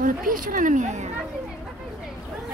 ஒரு பீஸ் சொல்லணும் மீன்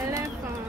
Elephant.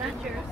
Not sure.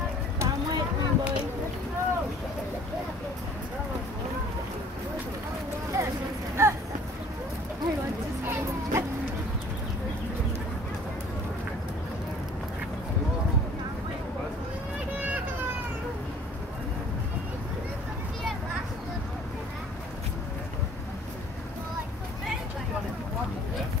Yeah.